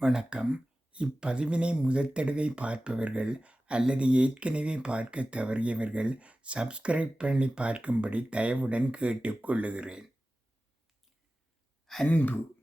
வணக்கம். இப்பதிவினை முதற்தடவை பார்ப்பவர்கள் அல்லது ஏற்கனவே பார்க்க தவறியவர்கள் சப்ஸ்கிரைப் பண்ணி பார்க்கும்படி தயவுடன் கேட்டுக்கொள்ளுகிறேன் அன்பு.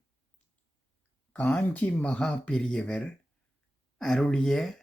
காஞ்சி மகா பெரியவர் அருளிய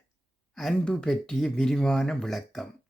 அன்பு பற்றிய விரிவான விளக்கம்.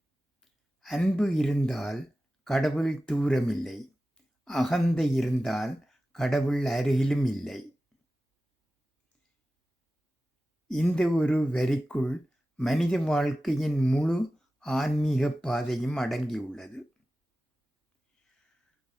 அன்பு இருந்தால் கடவுள் தூரமில்லை. அகந்தை இருந்தால் கடவுள் அருகிலும் இல்லை. இந்த ஒரு வரிக்குள் மனித வாழ்க்கையின் முழு ஆன்மீக பாதையும் அடங்கியுள்ளது.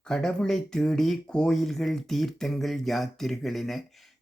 கடவுளை தேடி கோயில்கள் தீர்த்தங்கள் யாத்திரைகள் என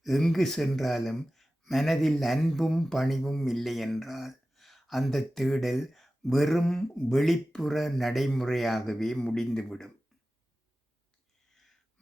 எங்கு சென்றாலும் மனதில் அன்பும் பணிவும் இல்லை என்றால் அந்த தேடல் வெறும் வெளிப்புற நடைமுறையாகவே முடிந்துவிடும்.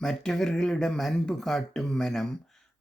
மற்றவர்களிடம் அன்பு காட்டும் மனம்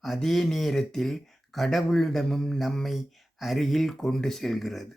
அதே நேரத்தில் கடவுளிடமும் நம்மை அருகில் கொண்டு செல்கிறது.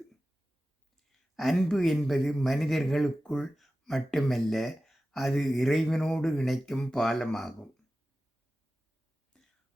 அன்பு என்பது மனிதர்களுக்குள் மட்டுமல்ல அது இறைவனோடு இணைக்கும் பாலமாகும்.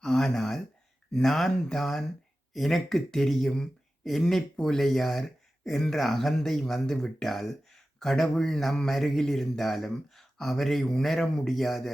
ஆனால் நான் தான் எனக்கு தெரியும் என்னைப் போல யார் என்ற அகந்தை வந்துவிட்டால் கடவுள் நம் அருகில் இருந்தாலும் அவரை உணர முடியாத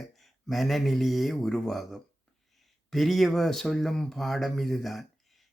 மனநிலையே உருவாகும். பெரியவ சொல்லும் பாடம் இதுதான்.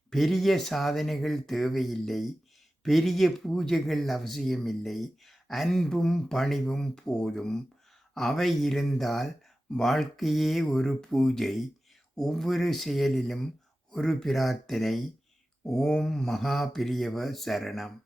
பெரிய சாதனைகள் தேவையில்லை. பெரிய பூஜைகள் அவசியமில்லை. அன்பும் பணிவும் போதும். அவை இருந்தால் வாழ்க்கையே ஒரு பூஜை. ஒவ்வொரு செயலிலும் ஒரு பிரார்த்தனை. ஓம் மகா பெரியவ சரணம்.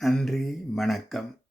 நன்றி வணக்கம்.